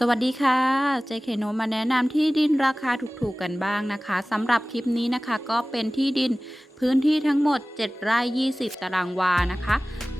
สวัสดีค่ะเจเคโนมาแนะนำที่ดินราคาถูกๆกันบ้างนะคะสำหรับคลิปนี้นะคะก็เป็นที่ดินพื้นที่ทั้งหมด 7 ไร่ 20 ตารางวานะคะ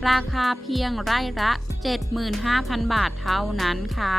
ราคาเพียงไร่ละ 75,000 บาทเท่านั้นค่ะ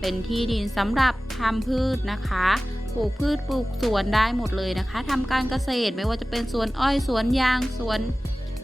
เป็นที่ดินสำหรับทำพืชนะคะปลูกพืชปลูกสวนได้หมดเลยนะคะทำการเกษตรไม่ว่าจะเป็นสวนอ้อยสวนยางสวน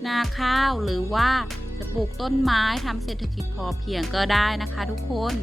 นาข้าว หรือว่าจะปลูกต้นไม้ทำเศรษฐกิจพอเพียงก็ได้นะคะ ทุกคน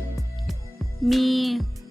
มี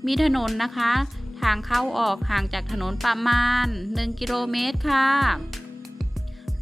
มีถนนนะคะ ทางเข้าออกห่างจากถนนประมาณ 1 กิโลเมตรค่ะ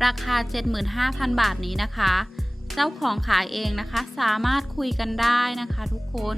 ราคา 75,000 บาทนี้นะคะ เจ้าของขายเองนะคะ สามารถคุยกันได้นะคะทุกคน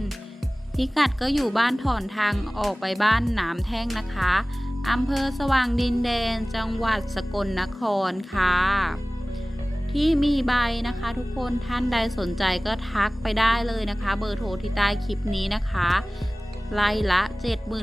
พิกัดก็อยู่บ้านถอนทางออกไปบ้านหนามแท่งนะคะอำเภอสว่างดินแดน จังหวัดสกลนครค่ะ ที่มีใบนะคะ ทุกคนท่านใดสนใจก็ทักไปได้เลยนะคะ เบอร์โทรที่ใต้คลิปนี้นะคะไล่ละ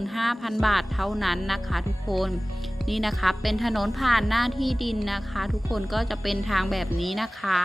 75,000 บาทเท่านั้นนะคะ ทุกคนนี่นะคะเป็นถนนผ่านหน้าที่ดินนะคะ ทุกคนก็จะเป็นทางแบบนี้นะคะ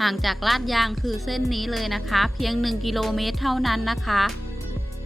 ห่างจากลาดยางคือเส้นนี้เลยนะคะ เพียง 1 กิโลเมตรเท่านั้นนะคะ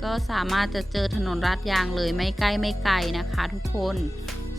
ก็สามารถจะเจอถนนลาดยางเลยไม่ใกล้ไม่ไกลนะคะ ทุกคน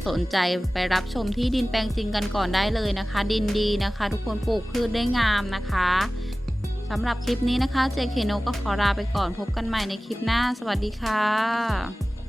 สนใจไปรับชมที่ดินแปลงจริงกันก่อนได้เลยนะคะ ดินดีนะคะ ทุกคนปลูกพืชได้งามนะคะสำหรับคลิปนี้นะคะเจเคโนก็ขอลาไปก่อนพบกันใหม่ในคลิปหน้า สวัสดีค่ะ